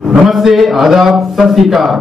नमस्ते, आदाब सत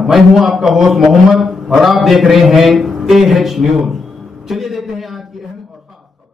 मैं हूँ आपका होस्ट मोहम्मद और आप देख रहे हैं ए एच न्यूज़ चलिए देखते हैं आज की अहम और खास खबर।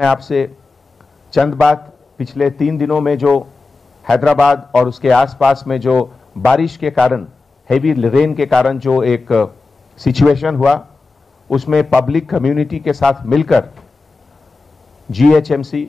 मैं आपसे चंद बात पिछले तीन दिनों में जो हैदराबाद और उसके आसपास में जो बारिश के कारण हैवी रेन के कारण जो एक सिचुएशन हुआ, उसमें पब्लिक कम्युनिटी के साथ मिलकर जीएचएमसी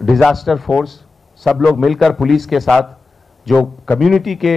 डिजास्टर फोर्स सब लोग मिलकर पुलिस के साथ जो कम्युनिटी के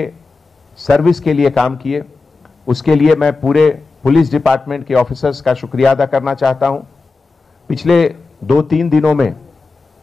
सर्विस के लिए काम किए, उसके लिए मैं पूरे पुलिस डिपार्टमेंट के ऑफिसर्स का शुक्रिया अदा करना चाहता हूँ। पिछले दो तीन दिनों में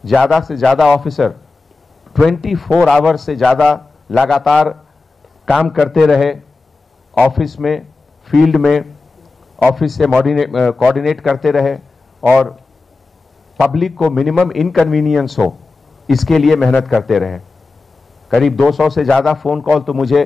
ज़्यादा से ज़्यादा ऑफिसर 24 फोर आवर्स से ज़्यादा लगातार काम करते रहे ऑफ़िस में फ़ील्ड में ऑफ़िस से कोऑर्डिनेट करते रहे और पब्लिक को मिनिमम इनकन्वीनियंस हो, इसके लिए मेहनत करते रहे। करीब 200 से ज़्यादा फ़ोन कॉल तो मुझे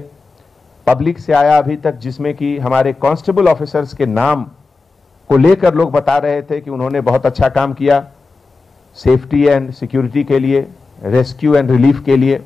पब्लिक से आया अभी तक, जिसमें कि हमारे कांस्टेबल ऑफिसर्स के नाम को लेकर लोग बता रहे थे कि उन्होंने बहुत अच्छा काम किया, सेफ्टी एंड सिक्योरिटी के लिए, रेस्क्यू एंड रिलीफ के लिए।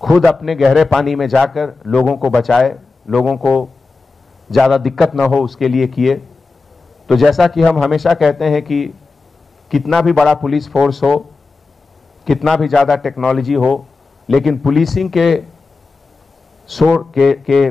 खुद अपने गहरे पानी में जाकर लोगों को बचाए, लोगों को ज़्यादा दिक्कत ना हो उसके लिए किए। तो जैसा कि हम हमेशा कहते हैं कि कितना भी बड़ा पुलिस फोर्स हो, कितना भी ज़्यादा टेक्नोलॉजी हो लेकिन पुलिसिंग के सोल के के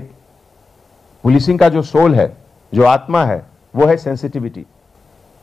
पुलिसिंग का जो सोल है, जो आत्मा है, वो है सेंसिटिविटी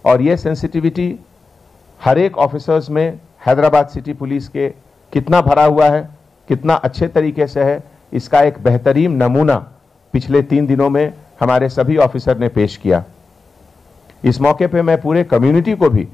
और ये सेंसिटिविटी हर एक ऑफिसर्स में हैदराबाद सिटी पुलिस के कितना भरा हुआ है, कितना अच्छे तरीके से है, इसका एक बेहतरीन नमूना पिछले तीन दिनों में हमारे सभी ऑफिसर ने पेश किया। इस मौके पे मैं पूरे कम्युनिटी को भी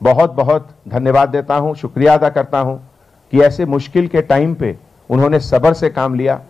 बहुत बहुत धन्यवाद देता हूँ, शुक्रिया अदा करता हूँ। कि ऐसे मुश्किल के टाइम पे उन्होंने सब्र से काम लिया।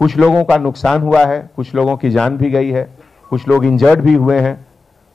कुछ लोगों का नुकसान हुआ है, कुछ लोगों की जान भी गई है, कुछ लोग इंजर्ड भी हुए हैं।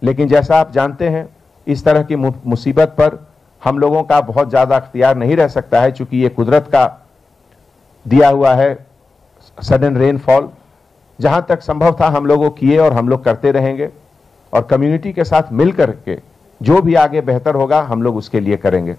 लेकिन जैसा आप जानते हैं, इस तरह की मुसीबत पर हम लोगों का बहुत ज़्यादा अख्तियार नहीं रह सकता है, चूँकि ये कुदरत का दिया हुआ है सडन रेनफॉल जहाँ तक संभव था हम लोगों किए और हम लोग करते रहेंगे और कम्युनिटी के साथ मिल कर के जो भी आगे बेहतर होगा, हम लोग उसके लिए करेंगे।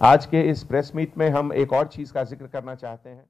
आज के इस प्रेस मीट में हम एक और चीज़ का ज़िक्र करना चाहते हैं।